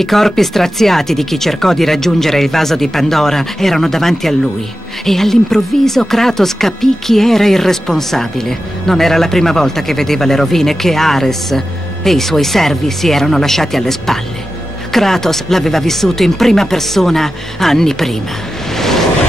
I corpi straziati di chi cercò di raggiungere il vaso di Pandora erano davanti a lui e all'improvviso Kratos capì chi era il responsabile. Non era la prima volta che vedeva le rovine che Ares e i suoi servi si erano lasciati alle spalle. Kratos l'aveva vissuto in prima persona anni prima.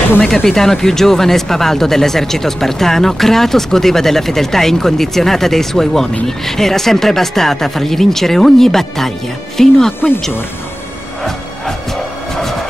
Come capitano più giovane e spavaldo dell'esercito spartano, Kratos godeva della fedeltà incondizionata dei suoi uomini. Era sempre bastata a fargli vincere ogni battaglia, fino a quel giorno.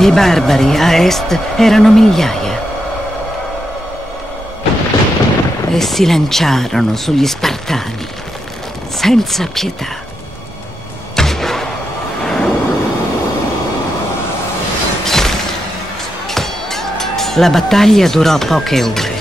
I barbari a est erano migliaia. E si lanciarono sugli spartani, senza pietà. La battaglia durò poche ore.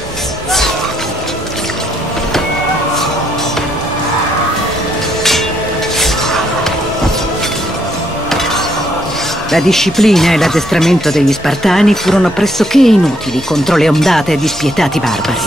La disciplina e l'addestramento degli Spartani furono pressoché inutili contro le ondate di spietati barbari.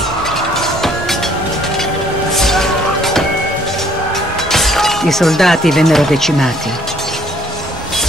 I soldati vennero decimati,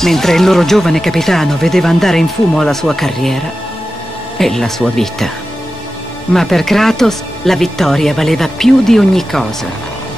mentre il loro giovane capitano vedeva andare in fumo la sua carriera e la sua vita. Ma per Kratos la vittoria valeva più di ogni cosa,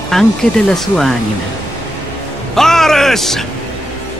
anche della sua anima. Ares!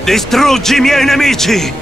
Distruggi i miei nemici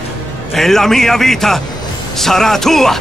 e la mia vita sarà tua!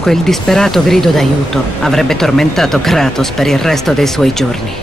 Quel disperato grido d'aiuto avrebbe tormentato Kratos per il resto dei suoi giorni.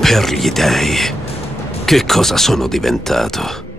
Per gli dei che cosa sono diventato?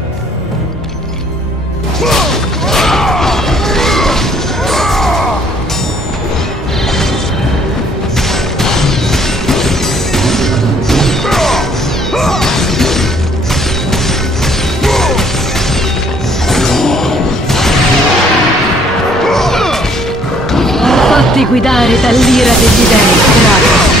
Guidare dall'ira degli dei, Kratos.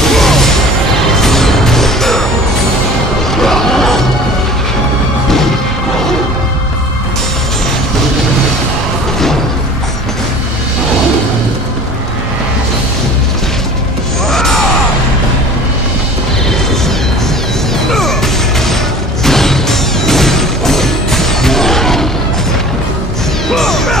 Boom!